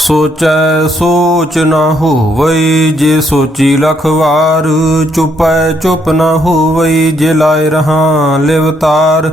ਸੋਚੈ ਸੋਚ ਨਾ ਹੋਵਈ ਜੇ ਸੋਚੀ ਲਖ ਵਾਰ, ਚੁਪੈ ਚੁਪ ਨਾ ਹੋਵਈ ਜੇ ਲਾਇ ਰਹਾ ਲਿਵਤਾਰ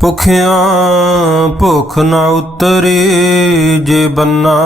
ਭੁਖਿਆਂ ਭੁਖ ਨਾ ਉਤਰੇ ਜੇ ਬੰਨਾ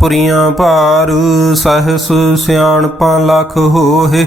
ਪੁਰੀਆਂ ਭਾਰ, ਸਹਸ ਸਿਆਣਪਾਂ ਲਖ ਹੋਏ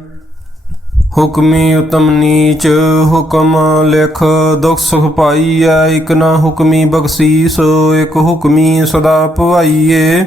ਹੁਕਮੀ ਉਤਮ ਨੀਚ, ਹੁਕਮ ਲਿਖ, ਦੁਖ ਸੁਖ ਪਾਈਐ, ਇਕ ਨਾ ਹੁਕਮੀ ਬਖਸ਼ੀਸ, ਇਕ ਹੁਕਮੀ ਸਦਾ ਭਵਾਈਏ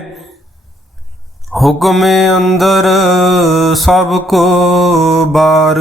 ਹੁਕਮੇ ਅੰਦਰ ਸਭ ਕੋ ਬਾਰ,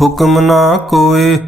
ਹੁਕਮ ਨਾ ਕੋਏ।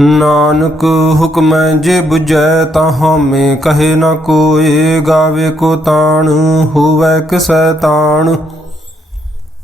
ਨਾਨਕ ਹੁਕਮੈ ਜੇ 부ਜੈ ਤਾਂ ਹਉਮੈ ਕਹੇ ਨਾ ਕੋਏ। ਗਾਵੇ ਕੋ ਤਾਣ, ਹੋਵੇ ਕਿਸੈ ਤਾਣ।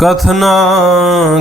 ਕਥਨਾ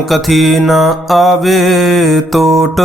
ਕਥੀ ਨ ਆਵੇ ਟੋਟ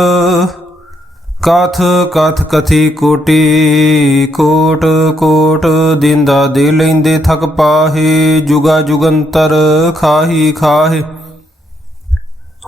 ਕਥ ਕਥ ਕਥੀ ਕੋਟੀ ਕੋਟ ਕੋਟ ਦਿੰਦਾ ਦੇ ਲੈਂਦੇ ਥਕ ਪਾਹੇ, ਜੁਗਾ ਜੁਗੰਤਰ ਖਾਹੀ ਖਾਹੇ।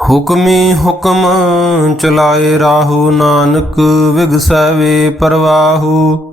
ਹੁਕਮੀ ਹੁਕਮ ਚਲਾਏ ਰਾਹੂ ਨਾਨਕ ਵਿਗਸੈ ਵੇ ਪਰਵਾਹੂ।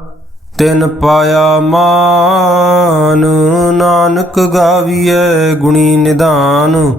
ਤਿਨ ਪਾਇਆ ਮਾਨ, ਨਾਨਕ ਗਾਵੀਐ ਗੁਣੀ ਨਿਦਾਨ।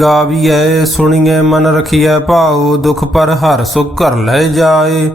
ਗਾਵੀਐ ਸੁਣੀਐ ਮਨ ਰਖੀਐ ਭਾਉ, ਦੁਖ ਪਰ ਹਰ ਸੁਖ ਘਰ ਲੈ ਜਾਏ।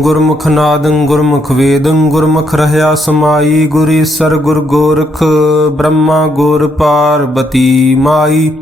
ਗੁਰਮੁਖ ਨਾਦੰ, ਗੁਰਮੁਖ ਵੇਦੰ, ਗੁਰਮੁਖ ਰਹਿਆ ਸਮਾਈ। ਗੁਰੀ ਸਰ ਗੁਰ ਗੋਰਖ, ਬ੍ਰਹਮਾ ਗੁਰ ਪਾਰਬਤੀ ਮਾਈ।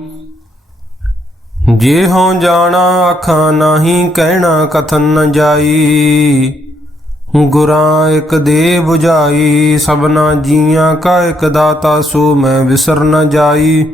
ਜੇ ਹਉ ਜਾਣਾ, ਆਖਾਂ ਨਾਹੀ ਕਹਿਣਾ ਕਥਨ ਨ ਜਾਈ। ਗੁਰਾਂ ਇਕ ਦੇ 부ਝਾਈ ਸਭਨਾ ਜੀਆਂ ਕਾ ਇੱਕ ਦਾਤਾ ਸੋ ਮੈਂ ਵਿਸਰ ਨ ਜਾਈ।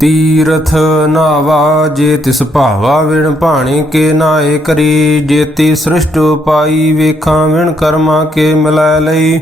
ਤੀਰਥ ਨਾਵਾ ਜੇ ਤਿਸ ਭਾਵਾ ਵਿਣ ਭਾਣੇ ਕੇ ਨਾਏ ਕਰੀ ਜੇਤੀ ਸ੍ਰਿਸ਼ਟ ਪਾਈ ਵੇਖਾਂ ਵਿਣ ਕਰਮਾ ਕੇ ਮਿਲੈ ਲਈ।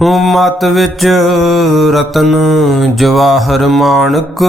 ਹੂੰ ਮਤ ਵਿੱਚ ਰਤਨ ਜਵਾਹਰ ਮਾਨਕ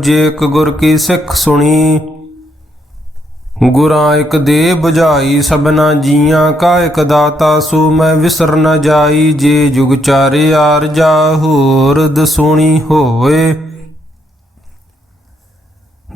ਜੇ ਇੱਕ ਗੁਰ ਕੀ ਸਿੱਖ ਸੁਣੀ ਗੁਰਾਂ ਇੱਕ ਦੇ 부ਝਾਈ ਸਭਨਾ ਜੀਆਂ ਕਾ ਇੱਕ ਦਾਤਾ, ਸੋ ਮੈਂ ਵਿਸਰ ਨ ਜਾਈ, ਜੇ ਜੁਗ ਚਾਰੇ ਆਰ ਹੋਰ ਦਸੂਣੀ ਹੋਏ।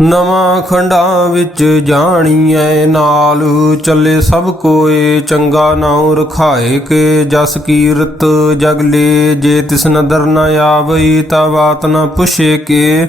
ਨਵਾਂ ਖੰਡਾਂ ਵਿੱਚ ਜਾਣੀਐ ਨਾਲ, ਚੱਲੇ ਸਭ ਕੋਏ, ਚੰਗਾ ਨਾਉ ਰਖਾਏ ਕੇ, ਜਸ ਕੀਰਤ ਜਗ ਜੇ ਤਿਸ ਨਦਰ ਨ ਆਵਈ ਤਾ ਬਾਤ ਨ ਪੁਛੇ ਕੇ।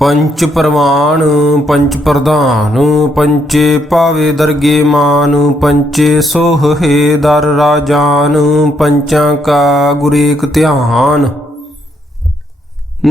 ਪੰਚ ਪ੍ਰਮਾਣ ਪੰਚ ਪ੍ਰਧਾਨ, ਪੰਚੇ ਪਾਵੇ ਦਰਗੇ ਮਾਨ, ਪੰਚੇ ਸੋਹੇ ਦਰ ਰਾਜਾਨ, ਪੰਚਾਂ ਕਾ ਗੁਰੇਕ ਧਿਆਨ।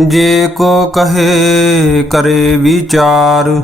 ਜੇ ਕੋ ਕਹੇ, ਕਰੇ ਵਿਚਾਰ,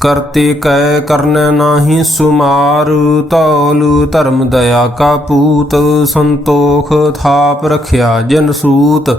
ਕਰਤੇ ਕੈ ਕਰਨ ਨਾਹੀ ਸੁਮਾਰ ਤੌਲ ਧਰਮ ਦਇਆ ਕਾ ਪੂਤ, ਸੰਤੋਖ ਥਾਪ ਰਖਿਆ ਜਨ ਸੂਤ।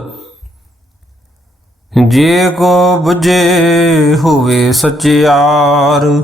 ਜੇ ਕੋ ਬੁਝੇ ਹੋਵੇ ਸਚਿਆਰ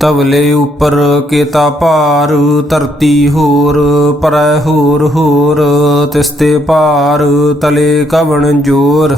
ਤਵਲੇ ਉਪਰ ਕੇਤਾ ਭਾਰ, ਧਰਤੀ ਹੋਰ, ਪਰੈ ਹੋਰ ਹੋਰ, ਤਿਸਤੇ ਪਾਰ ਤਲੇ ਕਵਣ ਜੋਰ।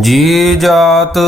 ਜੀ ਜਾਤ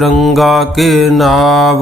ਰੰਗਾ ਕੇ ਨਾਮ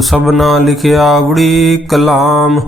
ਸਭਨਾ ਲਿਖਿਆ ਬੜੀ ਕਲਾਮ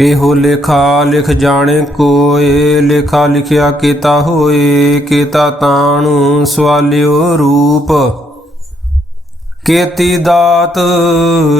ਇਹੋ ਲੇਖਾ ਲਿਖ ਜਾਣੇ ਕੋਏ, ਲੇਖਾ ਲਿਖਿਆ ਕੀਤਾ ਹੋਏ, ਕੀਤਾ ਤਾਣੂ ਸਵਾਲਿਓ ਰੂਪ। ਕੀਤੀ ਦਾਤ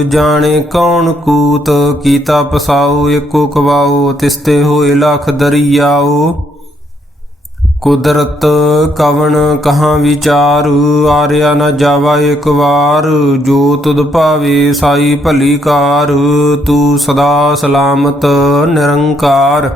ਜਾਣੇ ਕੌਣ ਕੂਤ, ਕੀਤਾ ਪਸਾਓ ਏਕੋ ਕਵਾਓ, ਤਿਸਤੇ ਹੋਏ ਲਖ ਦਰਿਆਓ। ਕੁਦਰਤ ਕਵਣ ਕਹਾਂ ਵਿਚਾਰ, ਆਰਿਆ ਨਾ ਜਾਵਾ ਇੱਕ ਵਾਰ, ਜੋ ਤੁਧ ਭਾਵੇ ਸਾਈ ਭਲੀ ਕਾਰ, ਤੂੰ ਸਦਾ ਸਲਾਮਤ ਨਿਰੰਕਾਰ।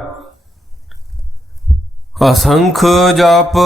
ਅਸੰਖ ਜਪ,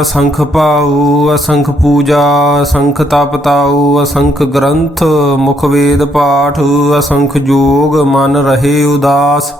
ਅਸੰਖ ਪਾਉ ਅਸੰਖ ਪੂਜਾ, ਅਸੰਖ ਤਪ ਤਾਉ, ਅਸੰਖ ਗ੍ਰੰਥ, ਮੁਖ ਵੇਦ ਪਾਠ, ਅਸੰਖ ਜੋਗ ਮਨ ਰਹੇ ਉਦਾਸ।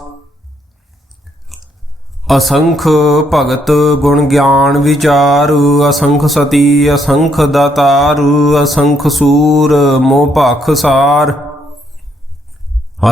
ਅਸੰਖ ਭਗਤ ਗੁਣ ਗਿਆਨ ਵਿਚਾਰ, ਅਸੰਖ ਸਤੀ, ਅਸੰਖ ਦਾਤਾਰ, ਅਸੰਖ ਸੂਰ, ਮੋਹ ਭਖ ਸਾਰ।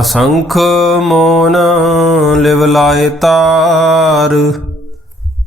ਅਸੰਖ ਮੋਨ ਲਿਵ ਲਾਏ ਤਾਰ,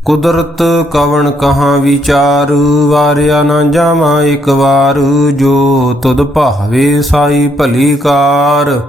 ਕੁਦਰਤ ਕਵਣ ਕਹਾਂ ਵਿਚਾਰ, ਵਾਰਿਆ ਨਾ ਜਾਵਾਂ ਇੱਕ ਵਾਰ, ਜੋ ਤੁਧ ਭਾਵੇ ਸਾਈ ਭਲੀ ਕਾਰ।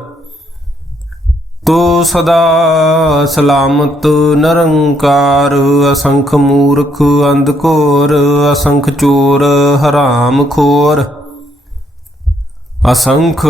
ਤੋ ਸਦਾ ਸਲਾਮਤ ਨਿਰੰਕਾਰ, ਅਸੰਖ ਮੂਰਖ ਅੰਧਕੋਰ ਅਸੰਖ ਚੋਰ ਹਰਾਮ ਖੋਰ। ਅਸੰਖ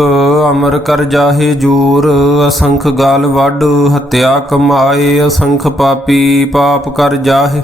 ਅਮਰ ਕਰ ਜਾਹੇ ਜੋਰ, ਅਸੰਖ ਗਾਲ ਵੱਡ ਹਤਿਆ ਕਮਾਏ, ਅਸੰਖ ਪਾਪੀ ਪਾਪ ਕਰ ਜਾਹੇ।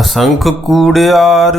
ਅਸੰਖ ਕੂੜਿਆਰ,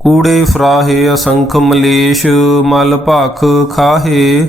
ਕੂੜੇ ਫਰਾਹੇ, ਅਸੰਖ ਮਲੇਸ਼ ਮਲ ਭਖ ਖਾਹੇ।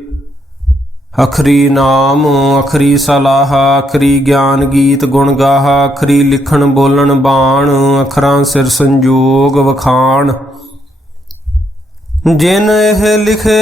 ਅਖਰੀ ਨਾਮ, ਅਖਰੀ ਸਲਾਹ, ਅਖਰੀ ਗਿਆਨ ਗੀਤ ਗੁਣ ਗਾਹ, ਅਖਰੀ ਲਿਖਣ ਬੋਲਣ ਬਾਣ, ਅਖਰਾਂ ਸਿਰ ਸੰਜੋਗ ਵਖਾਣ। ਜਿਨ ਇਹ ਲਿਖੇ,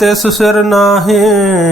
ਤਿਸ ਸਿਰ ਨਾਹੀ,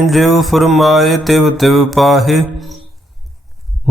ਜਿਉ ਫਰਮਾਏ ਤਿਵ ਤਿਵ ਪਾਹੇ।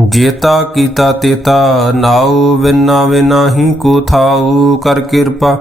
ਜੇਤਾ ਕੀਤਾ ਤੇਤਾ, ਨਾਉ ਵਿਨਾ ਵਿਨਾਹੀ ਕੋ ਥਾਉ ਕਰ ਕਿਰਪਾ।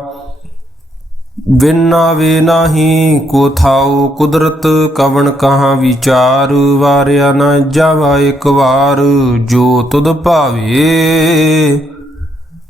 ਵਿਨਾ ਵੇ ਨਾਹੀ, ਕੋ ਥਾਉ ਕੁਦਰਤ, ਕਵਣ ਕਹਾ ਵਿਚਾਰ, ਵਾਰਿਆ ਨਾ ਜਾਵਾ ਇੱਕ ਵਾਰ, ਜੋ ਤੁਧ ਭਾਵੇ।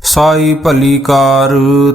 ਸਾਈ ਭਲੀ ਕਾਰ,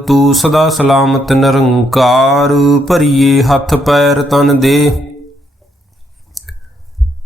ਤੂੰ ਸਦਾ ਸਲਾਮਤ ਨਿਰੰਕਾਰ, ਭਰੀਏ ਹੱਥ ਪੈਰ ਤਨ ਦੇ।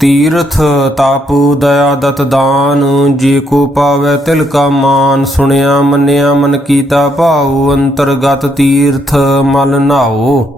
ਤੀਰਥ ਤਾਪੂ ਦਇਆ ਦਤ ਦਾਨ, ਜੇ ਕੋ ਪਾਵੇ ਤਿਲ ਕਾ ਮਾਨ, ਸੁਣਿਆ ਮੰਨਿਆ ਮਨ ਕੀਤਾ ਭਾਉ, ਅੰਤਰਗਤ ਤੀਰਥ ਮਲ ਨਾਓ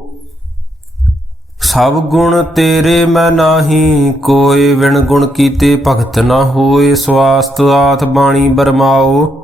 ਸਭ ਗੁਣ ਤੇਰੇ ਮੈਂ ਨਾਹੀ, ਕੋਏ ਵਿਣ ਗੁਣ ਕੀਤੇ ਭਗਤ ਨਾ ਹੋਏ, ਸਵਾਸਤ ਆਤ ਬਾਣੀ ਬਰਮਾਓ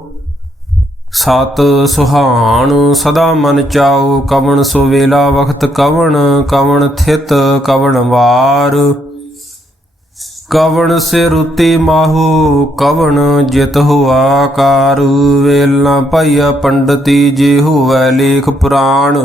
ਸਤ ਸੁਹਾਣ ਸਦਾ ਮਨ ਚਾਓ ਕਵਣ ਸੋ ਵੇਲਾ ਵਖਤ ਕਵਣ ਕਵਣ ਥਿਤ ਕਵਣ ਵਾਰ। ਕਵਣ ਸੇ ਰੁਤੀ ਮਾਹੂ, ਕਵਣ ਜਿਤ ਹੋਆ ਕਾਰ ਵੇਲਣਾ ਭਈਆ ਪੰਡਤੀ, ਜੇ ਹੋਵੈ ਲੇਖ ਪੁਰਾਣ।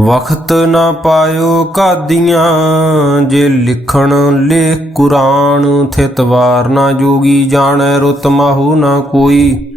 ਵਖਤ ਨਾ ਪਾਇਓ ਕਾਦੀਆਂ, ਜੇ ਲਿਖਣ ਲੇਖ ਕੁਰਾਨ ਥਿਤ ਵਾਰ ਨਾ ਜੋਗੀ ਜਾਣੈ, ਰੁਤ ਮਾਹੂ ਨਾ ਕੋਈ।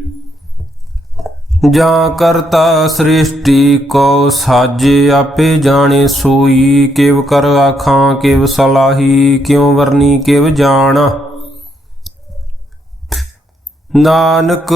ਜਾਂ ਕਰਤਾ ਸ੍ਰਿਸ਼ਟੀ ਕੋ ਸਾਜੇ ਆਪੇ ਜਾਣੇ, ਸੋਈ ਕਿਵ ਕਰ ਆਖਾਂ, ਕਿਵ ਸਲਾਹੀ, ਕਿਉ ਵਰਨੀ, ਕਿਵ ਜਾਣਾ। ਨਾਨਕ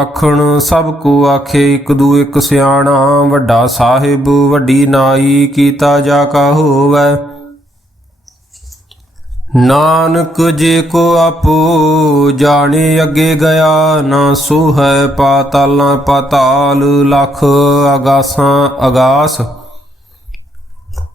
ਆਖਣ, ਸਭ ਕੋ ਆਖੇ, ਇਕ ਦੂ ਇਕ ਸਿਆਣਾ, ਵੱਡਾ ਸਾਹਿਬ, ਵੱਡੀ ਨਾਈ, ਕੀਤਾ ਜਾ ਕਾ ਹੋਵੈ। ਨਾਨਕ ਜੇ ਕੋ ਆਪੋ ਜਾਣੇ ਅੱਗੇ ਗਿਆ, ਨਾ ਸੋ ਹੈ ਪਾਤਾਲਾਂ ਪਾਤਾਲ, ਲਖ ਅਗਾਸਾਂ ਅਗਾਸ।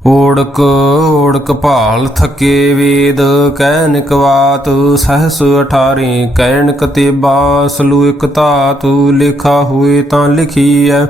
ਓੜਕ ਓੜਕ ਭਾਲ ਥਕੇ ਵੇਦ, ਕਹਿਨ ਕਵਾਤ ਸਹਸ 18 ਕਹਿਣ ਕਤੇਬਾ ਸਲੂ ਇਕ ਧਾਤੂ, ਲਿਖਾ ਹੋਏ ਤਾਂ ਲਿਖੀ ਐ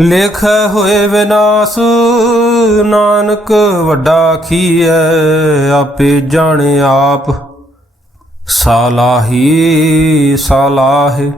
ਲਿਖਿਆ ਹੋਏ ਵਿਨਾਸ਼ ਨਾਨਕ, ਵੱਡਾ ਖੀਐ, ਆਪੇ ਜਾਣੇ ਆਪ। ਸਾਲਾਹੀ, ਸਾਲਾਹ,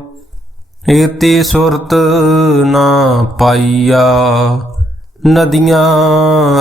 ਏਤੀ ਸੁਰਤ ਨਾ ਪਾਈਆ। ਨਦੀਆਂ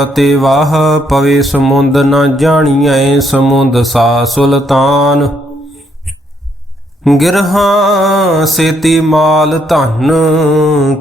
ਅਤੇ ਵਾਹ ਪਵੇ ਸਮੁੰਦ, ਨਾ ਜਾਣੀਐ ਸਮੁੰਦ ਸਾ ਸੁਲਤਾਨ ਗਿਰਹਾਂ ਸੇਤੀ ਮਾਲ ਧਨ,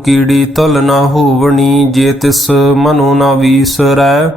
ਕੀੜੀ ਤੁਲ ਨਾ ਹੋਵਣੀ ਜੇ ਤਿਸ ਮਨੋ ਨਾ ਵੀਸਰੈ।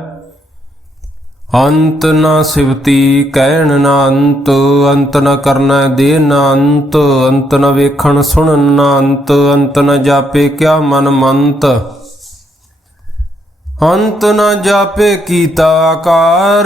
ਅੰਤ ਨਾ ਸਿਵਤੀ ਕਹਿਣ ਨਾ ਅੰਤ ਅੰਤ ਨਾ ਕਰਨਾ ਦੇ ਨਾ ਅੰਤ ਅੰਤ ਨਾ ਵੇਖਣ ਸੁਣਨ ਨਾ ਅੰਤ ਅੰਤ ਨ ਜਾਪੇ ਕਿਆ ਮਨ ਮੰਤ। ਅੰਤ ਨ ਜਾਪੇ ਕੀਤਾ ਆਕਾਰ,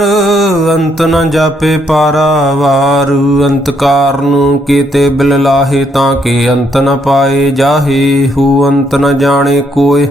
ਅੰਤ ਨ ਜਾਪੇ ਪਾਰਾਵਾਰ। ਅੰਤ ਕਾਰਨ ਕੀਤੇ ਬਿਲ ਲਾਹੇ ਤਾਂ ਕਿ ਅੰਤ ਨ ਪਾਏ ਜਾਹੇ, ਹੂ ਅੰਤ ਨ ਜਾਣੇ ਕੋਏ।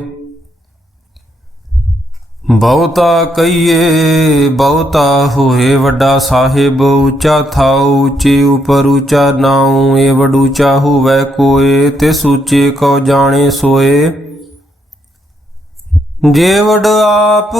ਬਹੁਤਾ ਕਹੀਏ, ਬਹੁਤਾ ਹੋਏ ਵੱਡਾ ਸਾਹਿਬ, ਉੱਚਾ ਥਾਉ ਉੱਚੇ ਉਪਰ ਉੱਚਾ ਨਾਉ, ਏ ਵਡੂਚਾ ਹੋਵੇ ਕੋਏ ਤੇ ਸੂਚੇ ਕੋ ਜਾਣੇ ਸੋਏ। ਜੇਵੜ ਆਪ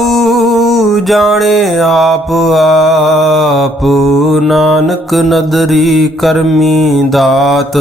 ਜਾਣੇ ਆਪ ਆਪ, ਨਾਨਕ ਨਦਰੀ ਕਰਮੀ ਦਾਤ।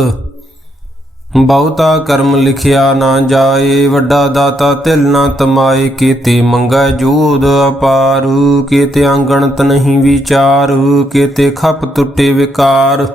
ਬਹੁਤਾ ਕਰਮ ਲਿਖਿਆ ਨਾ ਜਾਏ, ਵੱਡਾ ਦਾਤਾ ਤਿਲ ਨਾ ਤਮਾਏ, ਕੀਤੇ ਮੰਗੈ ਜੂਦ ਅਪਾਰ, ਕੀਤੇ ਅੰਗਣਤ ਨਹੀਂ ਵਿਚਾਰ, ਕੀਤੇ ਖਪ ਟੁੱਟੇ ਵਿਕਾਰ।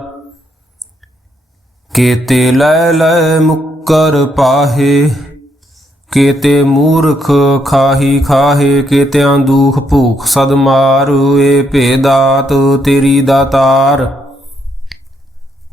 ਕੀਤੇ ਲੈ ਲੈ ਮੁੱਕਰ ਪਾਹੇ ਕੀਤੇ ਮੂਰਖ ਖਾਹੀ ਖਾਹੇ, ਕੀਤਿਆਂ ਦੁਖ ਭੂਖ ਸਦ ਮਾਰ, ਏ ਭੇਦਾਤ ਤੇਰੀ ਦਾਤਾਰ।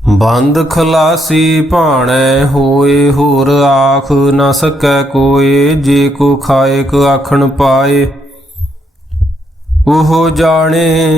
ਬੰਦ ਖਲਾਸੀ ਭਾਣੈ ਹੋਏ, ਹੋਰ ਆਖ ਨ ਸਕੈ ਕੋਏ, ਜੇ ਕੋ ਖਾਏ ਆਖਣ ਪਾਏ। ਉਹ ਜਾਣੇ,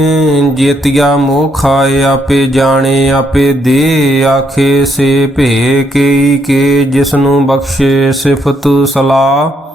ਜੇਤਿਆ ਮੋਹ ਖਾਏ ਆਪੇ ਜਾਣੇ, ਆਪੇ ਦੇ ਆਖੇ ਸੇ ਭੇ ਕੇ ਕੇ, ਜਿਸਨੂੰ ਬਖਸ਼ੇ ਸਿਫਤ ਸਲਾਹ।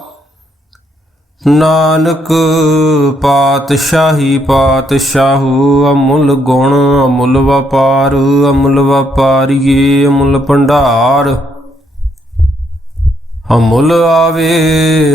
ਨਾਨਕ ਪਾਤਸ਼ਾਹੀ ਪਾਤਸ਼ਾਹੂ, ਅਮੁੱਲ ਗੁਣ, ਅਮੁੱਲ ਵਪਾਰ, ਅਮੁੱਲ ਵਪਾਰੀਏ, ਅਮੁੱਲ ਭੰਡਾਰ। ਅਮੁੱਲ ਆਵੇ,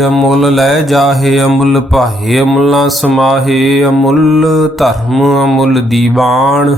ਅਮੁੱਲ ਲੈ ਜਾਹੇ, ਅਮੁੱਲ ਭਾਏ ਅਮੁੱਲਾ ਸਮਾਹੇ, ਅਮੁੱਲ ਧਰਮ, ਅਮੁੱਲ ਦੀਵਾਨ।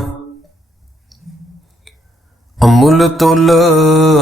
ਅਮੁੱਲ ਤੁਲ,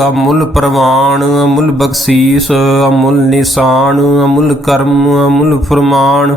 ਅਮੁੱਲ ਪ੍ਰਵਾਨ, ਅਮੁੱਲ ਬਖਸ਼ੀਸ, ਅਮੁੱਲ ਨਿਸ਼ਾਨ, ਅਮੁੱਲ ਕਰਮ, ਅਮੁੱਲ ਫਰਮਾਨ।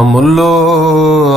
ਅਮੁੱਲੋ,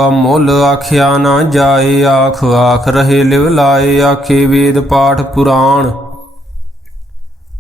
ਅਮੁੱਲ ਆਖਿਆ ਨਾ ਜਾਏ, ਆਖ ਆਖ ਰਹੇ ਲਿਵ ਲਾਏ, ਆਖੇ ਵੇਦ ਪਾਠ ਪੁਰਾਣ।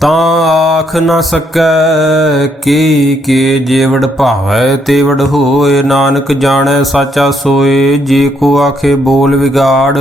ਤਾਂ ਆਖ ਨਾ ਸਕੈ ਕੀ ਕੀ ਜੇਵੜ ਭਾਵੈ, ਤੇਵੜ ਹੋਏ ਨਾਨਕ ਜਾਣੈ, ਸਾਚਾ ਸੋਏ ਜੇ ਕੋ ਆਖੇ ਬੋਲ ਵਿਗਾੜ।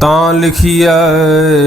ਤਾਂ ਲਿਖੀਐ,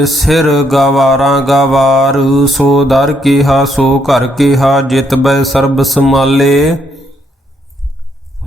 ਸਿਰ ਗਵਾਰਾਂ ਗਵਾਰ, ਸੋ ਦਰ ਕਿਹਾ, ਸੋ ਘਰ ਕਿਹਾ, ਜਿਤ ਬੈ ਸਰਬ ਸਮਾਲੇ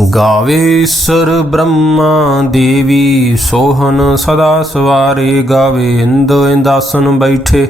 ਗਾਵੇ ਈਸ਼ਰ ਬ੍ਰਹਮਾ ਦੇਵੀ ਸੋਹਨ ਸਦਾ ਸਵਾਰੇ ਗਾਵੇ, ਇੰਦ ਇੰਦਾਸਨ ਬੈਠੇ।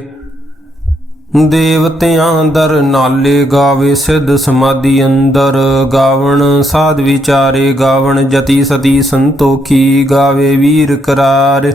ਦੇਵਤਿਆਂ ਦਰ ਨਾਲੇ ਗਾਵੇ, ਸਿੱਧ ਸਮਾਧੀ ਅੰਦਰ ਗਾਵਣ, ਸਾਧ ਵਿਚਾਰੇ ਗਾਵਣ, ਜਤੀ ਸਤੀ ਸੰਤੋਖੀ ਗਾਵੇ, ਵੀਰ ਕਰਾਰ।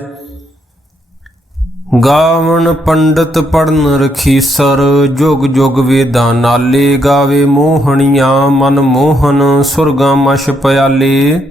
ਗਾਵਣ ਪੰਡਤ ਪੜਨ ਰਖੀਸਰ ਜੁਗ ਜੁਗ ਵੇਦਾਂ ਨਾਲੇ ਗਾਵੇ ਮੋਹਣੀਆਂ, ਮਨ ਮੋਹਨ ਸੁਰਗਾਂ ਮਸ਼ ਪਿਆਲੇ।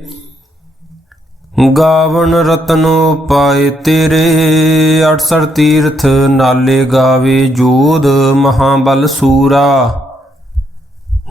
ਗਾਵਣ ਰਤਨੋ ਪਾਏ ਤੇਰੇ 68 ਤੀਰਥ ਨਾਲੇ ਗਾਵੇ ਜੋਧ ਮਹਾਬਲ ਸੂਰਾ।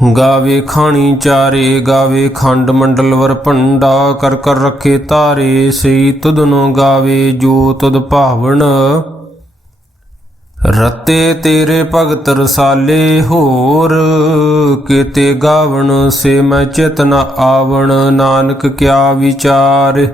ਗਾਵੇ ਖਾਣੀ ਚਾਰੇ, ਗਾਵੇ ਖੰਡ ਮੰਡਲ ਵਰ ਭੰਡਾ, ਕਰ ਕਰ ਰੱਖੇ ਤਾਰੇ, ਸਈ ਤੁਧਨੋ ਗਾਵੇ ਜੋ ਤੁਧ ਭਾਵਨ ਰਤੇ ਤੇਰੇ ਭਗਤ ਰਸਾਲੇ ਹੋਰ, ਕਿਤੇ ਗਾਵਣ ਸੇ ਮੈਂ ਚਿਤ ਨ ਆਵਣ, ਨਾਨਕ ਕਿਆ ਵਿਚਾਰ।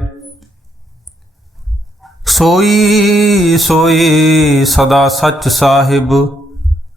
ਸੋਈ ਸੋਈ ਸਦਾ ਸੱਚ ਸਾਹਿਬ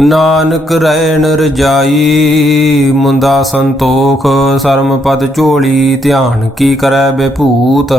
ਨਾਨਕ ਰੈਣ ਰਜਾਈ, ਮੁੰਦਾ ਸੰਤੋਖ, ਸਰਮ ਪਦ ਝੋਲੀ, ਧਿਆਨ ਕੀ ਕਰੈ ਬੇਭੂਤ?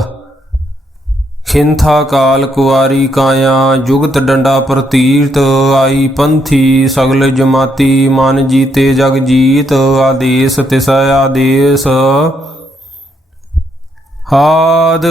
ਖਿੰਥਾ ਕਾਲ ਕੁਆਰੀ ਕਾਇਆ, ਜੁਗਤ ਡੰਡਾ ਪ੍ਰਤੀਰਤ ਆਈ ਪੰਥੀ ਸਗਲ ਜਮਾਤੀ, ਮਨ ਜੀਤੇ ਜਗ ਜੀਤ, ਆਦੇਸ ਤਿਸ ਆਦੇਸ। ਆਦ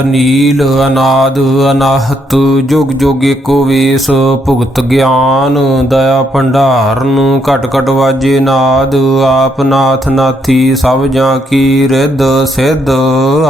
ਅਨੀਲ ਅਨਾਦ ਅਨਾਹਤ ਜੁਗ ਜੁਗ ਏਕੋ ਵੇਸ ਭੁਗਤ ਗਿਆਨ ਦਇਆ ਭੰਡਾਰਨ ਘਟ ਘਟ ਵਾਜੇ ਨਾਦ ਆਪ ਨਾਥ ਨਾਥੀ ਸਭ ਜਾਂ ਕੀ ਰਿੱਧ ਸਿੱਧ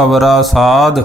ਅਵਰਾ ਸਾਧ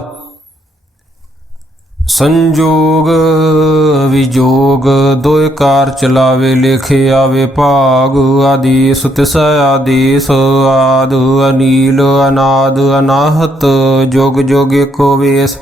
ਸੰਜੋਗ ਵਿਜੋਗ ਦੋਇ ਕਾਰ ਚਲਾਵੇ, ਲੇਖੇ ਆਵੇ ਭਾਗ, ਆਦੇਸ, ਤਿਸ ਆਦੇਸ, ਆਦ ਅਨੀਲ, ਅਨਾਦ ਅਨਾਹਤ, ਜੋਗ ਜੋਗ ਏਕੋ ਵੇਸ।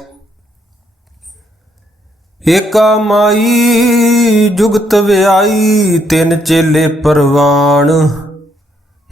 ਏਕਾ ਮਾਈ ਜੁਗਤ ਵਿਆਈ, ਤਿੰਨ ਚੇਲੇ ਪਰਵਾਣ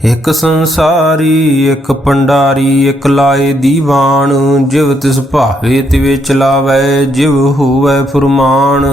ਇਕ ਸੰਸਾਰੀ, ਇਕ ਪੰਡਾਰੀ, ਇਕ ਲਾਏ ਦੀਵਾਨ। ਜਿਵ ਤਿਸ ਭਾਵੇ ਤਿਵੇ ਚਲਾਵੈ, ਜਿਵ ਹੋਵੈ ਫੁਰਮਾਨ।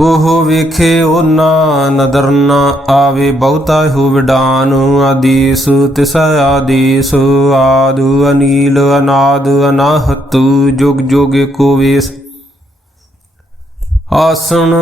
ਉਹ ਵੇਖੇ ਉਹਨਾਂ ਨਦਰ ਨਾ ਆਵੇ, ਬਹੁਤਾ ਹੋ ਵਿਡਾਨ। ਆਦੇਸ, ਤਿਸ ਆਦੇਸ, ਆਦ ਅਨੀਲ, ਅਨਾਦ, ਅਨਾਹਤ ਜੁਗ ਜੁਗ ਏਕੋ ਵੇਸ। ਆਸਣ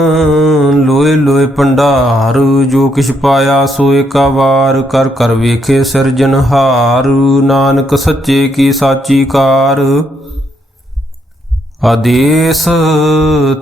ਲੋਏ ਲੋਏ ਭੰਡਾਰ, ਜੋ ਕਿਛ ਪਾਇਆ ਸੋ ਏਕਾ ਵਾਰ ਕਰ ਕਰ ਵੇਖੇ ਸਿਰਜਨਹਾਰ ਨਾਨਕ ਸੱਚੇ ਕੀ ਸਾਚੀ ਕਾਰ। ਆਦੇਸ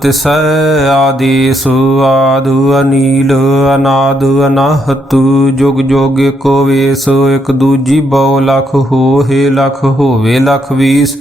ਤਿਸੈ ਆਦੇਸ, ਆਦ ਅਨੀਲ, ਅਨਾਦ ਅਨਾਹਤ, ਜੁਗ ਜੋਗ ਏਕੋ ਵੇਸ, ਇਕ ਦੂਜੀ ਬਹੁ ਲਖ ਹੋਏ ਲਖ ਹੋਵੇ ਲਖ ਵੀਸ।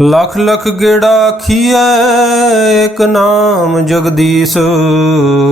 ਲਖ ਲਖ ਗੇੜਾ ਆਖੀਐ, ਇੱਕ ਨਾਮ ਜਗਦੀਸ਼।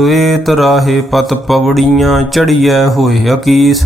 ਏ ਤਰਾਹੇ ਪਤ ਪਵੜੀਆਂ ਚੜੀਐ ਹੋਏ ਅਕੀਸ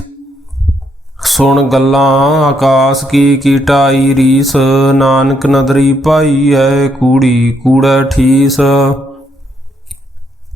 ਸੁਣ ਗੱਲਾਂ ਆਕਾਸ ਕੀ ਕੀਟਾਈ ਰੀਸ, ਨਾਨਕ ਨਦਰੀ ਪਾਈਐ ਕੂੜੀ ਕੂੜਾ ਠੀਸ।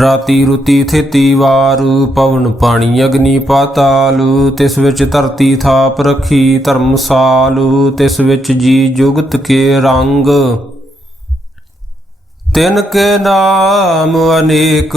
ਰਾਤੀ ਰੁਤੀ ਥਿਤੀ ਵਾਰ, ਪਵਨ ਪਾਣੀ ਅਗਨੀ ਪਾਤਾਲ, ਤਿਸ ਵਿੱਚ ਧਰਤੀ ਥਾਪ ਰਖੀ ਧਰਮਸਾਲ, ਤਿਸ ਵਿੱਚ ਜੀ ਜੁਗਤ ਕੇ ਰੰਗ। ਤਿਨ ਕੇ ਨਾਮ ਅਨੇਕ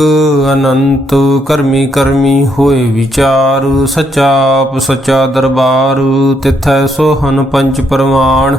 ਅਨੰਤ, ਕਰਮੀ ਕਰਮੀ ਹੋਏ ਵਿਚਾਰ ਸੱਚਾ ਆਪ ਸੱਚਾ ਦਰਬਾਰ, ਤਿਥੈ ਸੋਹਨ ਪੰਚ ਪ੍ਰਮਾਣ।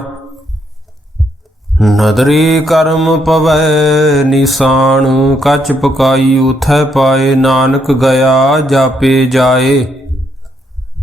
ਨਦਰੀ ਕਰਮ ਪਵੈ ਨਿਸ਼ਾਨ ਕੱਚ ਪਕਾਈ ਉਥੈ ਪਾਏ, ਨਾਨਕ ਗਿਆ ਜਾਪੇ ਜਾਏ।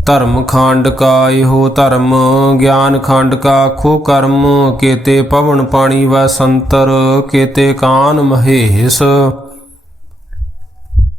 ਧਰਮ ਖੰਡ ਕਾ ਇਹੋ ਧਰਮ, ਗਿਆਨ ਖੰਡ ਕਾ ਖੋ ਕਰਮ। ਕੇਤੇ ਪਵਨ ਪਾਣੀ ਵੈ ਸੰਤਰ, ਕੇਤੇ ਕਾਨ ਮਹੇਸ਼।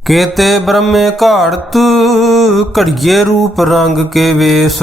ਕੇਤੇ ਬ੍ਰਹਮੇ ਘਾੜਤ, ਘੜੀਏ ਰੂਪ ਰੰਗ ਕੇ ਵੇਸ।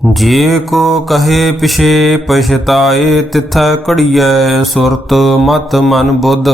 ਜੇ ਕੋ ਕਹੇ ਪਿਛੇ ਪਛਤਾਏ, ਤਿਥੈ ਘੜੀਐ ਸੁਰਤ ਮਤ ਮਨ ਬੁੱਧ।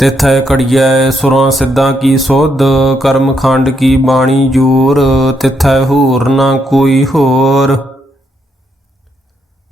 ਤਿਥੈ ਘੜੀਐ ਸੁਰਾਂ ਸਿੱਧਾਂ ਕੀ ਸੋਧ, ਕਰਮ ਖੰਡ ਕੀ ਬਾਣੀ ਜੋਰ, ਤਿਥੈ ਹੋਰ ਨਾ ਕੋਈ ਹੋਰ।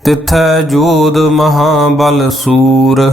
ਤਿਥੈ ਜੋਦ ਮਹਾਬਲ ਸੂਰ,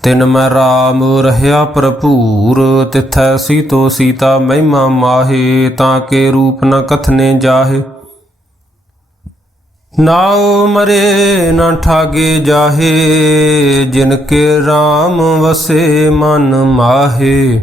ਤਿਨ ਮੈਂ ਰਾਮ ਰਹਿਆ ਭਰਪੂਰ। ਤਿਥੈ ਸੀਤੋ ਸੀਤਾ ਮਹਿਮਾ ਮਾਹੇ, ਤਾਂ ਕੇ ਰੂਪ ਨ ਕਥਨੇ ਜਾਹੇ। ਨਾ ਮਰੇ ਨਾ ਠਾਗੇ ਜਾਹੇ, ਜਿਨ ਕੇ RAM ਵਸੇ ਮਨ ਮਾਹੇ।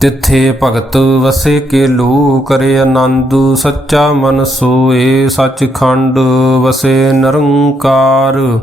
ਤਿੱਥੇ ਭਗਤ ਵਸੇ ਕੇ ਲੋ ਕਰੇ ਆਨੰਦ, ਸੱਚਾ ਮਨ ਸੋਏ ਸੱਚਖੰਡ ਵਸੇ ਨਿਰੰਕਾਰ।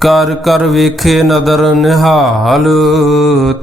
ਕਰ ਕਰ ਵੇਖੇ ਨਦਰ ਨਿਹਾਲ,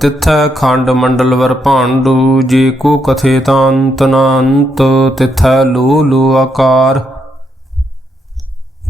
ਤਿਥੈ ਖੰਡ ਮੰਡਲ ਵਰ ਭਾਂਡੂ, ਜੇ ਕੋ ਕਥੇ ਤਾਂਤ ਨਾੰਤ, ਤਿਥੈ ਲੋ ਲੋ ਆਕਾਰ।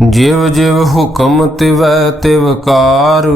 ਜਿਵ ਜਿਵ ਹੁਕਮ ਤਿਵੈ ਤਿਵਕਾਰ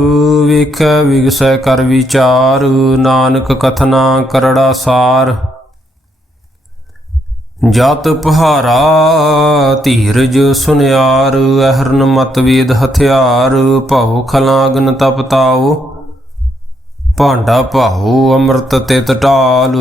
ਵੇਖੈ ਵਿਗਸੈ ਕਰ ਵਿਚਾਰ, ਨਾਨਕ ਕਥਨਾ ਕਰੜਾ ਸਾਰ। ਜਤ ਪਹਾਰਾ ਧੀਰਜ ਸੁਨਿਆਰ, ਅਹਰਨ ਮਤਵੇਦ ਹਥਿਆਰ, ਭਉ ਖਲਾਗਨ ਤਪਤਾਓ ਭਾਂਡਾ ਭਾਉ ਅੰਮ੍ਰਿਤ ਤਿਤ ਢਾਲ,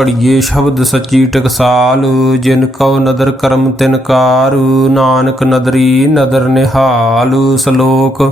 ਘੜੀਏ ਸ਼ਬਦ ਸੱਚੀ ਟਕਸਾਲ, ਜਿਨ ਕਉ ਨਦਰ ਕਰਮ ਤਿਨ ਕਾਰ, ਨਾਨਕ ਨਦਰੀ ਨਦਰ ਨਿਹਾਲ, ਸ਼ਲੋਕ।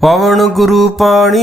ਪਵਨ ਗੁਰੂ ਪਾਣੀ